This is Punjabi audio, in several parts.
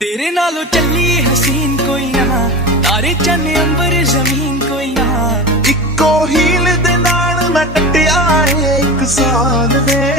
ਤੇਰੇ ਨਾਲੋਂ ਚੱਲੀ ਹਸੀਨ ਕੋਈ ਨਾ। ਤਾਰੇ ਚੰਨ, ਅੰਬਰ, ਜ਼ਮੀਨ ਕੋਈ ਨਾ। ਇੱਕੋ ਹੀਲ ਦੇ ਨਾਲ ਮੈਂ ਟੱਟਿਆ ਏ ਇੱਕ ਸਾਲ ਵੇ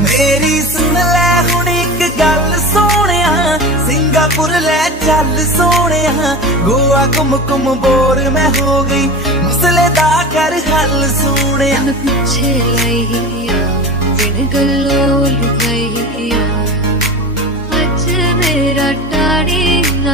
ਮੇਰੀ ਸੁਣ ਲੈ ਹੁਣ ਇੱਕ ਗੱਲ ਸੋਹਣਿਆ। ਸਿੰਗਾਪੁਰ ਲੈ ਚੱਲ ਸੋਹਣਿਆ। ਗੋਆ ਘੁੰਮ ਘੁੰਮ ਬੋਰ ਮੈਂ ਹੋ ਗਈ। ਮਸਲੇ ਦਾ ਕਰ ਹੱਲ ਸੋਹਣਿਆ। ਪਿੱਛੇ ਲਈਆ ਬਿਨ ਗੱਲੋਂ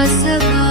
ਸਕਾ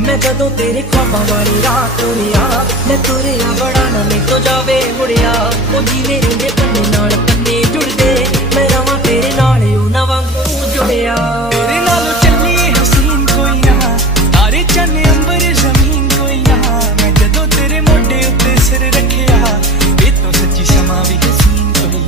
ਮੈਂ ਜਦੋਂ ਤੇਰੇ ਖਾਬਾਂ ਵਾਲੀ ਰਾਤ ਤੁਰਿਆ ਮੈਂ ਤੁਰਿਆ ਬੜਾ ਨਾ ਮੈਂ ਤੋਂ ਜਾਵੇ ਮੁੜਿਆ। ਉਹ ਜੀਵੇ ਰਹਿੰਦੇ ਪੰਨੇ ਨਾਲ ਪੰਨੇ ਜੁੜਦੇ ਮੈਂ ਰਵਾਂ ਤੇਰੇ ਨਾਲ ਉਹ ਨਾ ਵਾਂਗੂ ਜੁੜਿਆ। ਤੇਰੇ ਨਾਲ ਚੱਲੀ ਹਸੀਨ ਕੋਈ ਨਾ ਤਾਰੇ ਚੰਨ ਅੰਬਰ ਜ਼ਮੀਨ ਕੋਈ ਨਾ। ਮੈਂ ਜਦੋਂ ਤੇਰੇ ਮੋਢੇ ਉੱਤੇ ਸਿਰ ਰੱਖਿਆ ਇਹ ਤੋਂ ਸੱਚੀ ਸਮਾਂ ਵੀ ਹਸੀਨ ਕੋਈ।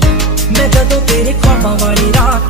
ਮੈਂ ਜਦੋਂ ਤੇਰੇ ਖਾਬਾਂ ਵਾਲੀ ਰਾਤ